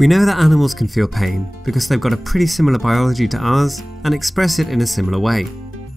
We know that animals can feel pain because they've got a pretty similar biology to ours and express it in a similar way,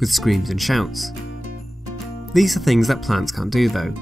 with screams and shouts. These are things that plants can't do though,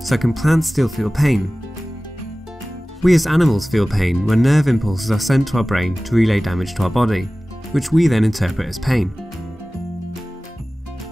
so can plants still feel pain? We as animals feel pain when nerve impulses are sent to our brain to relay damage to our body, which we then interpret as pain.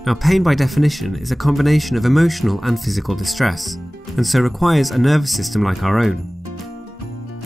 Now pain by definition is a combination of emotional and physical distress, and so requires a nervous system like our own.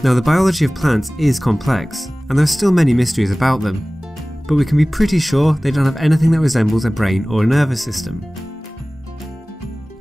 Now the biology of plants is complex, and there are still many mysteries about them, but we can be pretty sure they don't have anything that resembles a brain or a nervous system.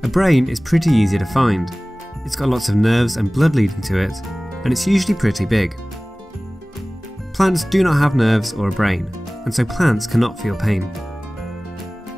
A brain is pretty easy to find. It's got lots of nerves and blood leading to it, and it's usually pretty big. Plants do not have nerves or a brain, and so plants cannot feel pain.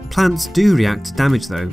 Plants do react to damage though.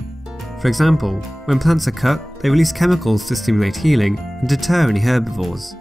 For example, when plants are cut, they release chemicals to stimulate healing and deter any herbivores.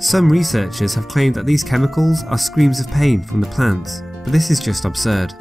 Some researchers have claimed that these chemicals are screams of pain from the plants, but this is just absurd.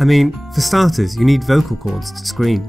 I mean, for starters, you need vocal cords to scream.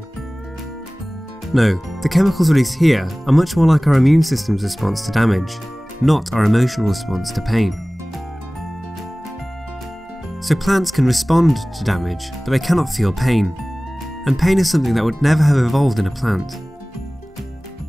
No, the chemicals released here are much more like our immune system's response to damage, not our emotional response to pain. So plants can respond to damage, but they cannot feel pain. And pain is something that would never have evolved in a plant.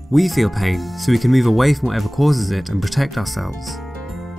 We feel pain so we can move away from whatever causes it and protect ourselves.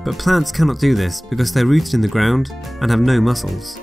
But plants cannot do this because they're rooted in the ground and have no muscles.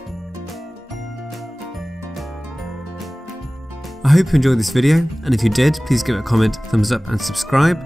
I hope you enjoyed this video, and if you did, please give it a comment, thumbs up and subscribe.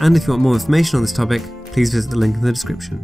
And if you want more information on this topic, please visit the link in the description.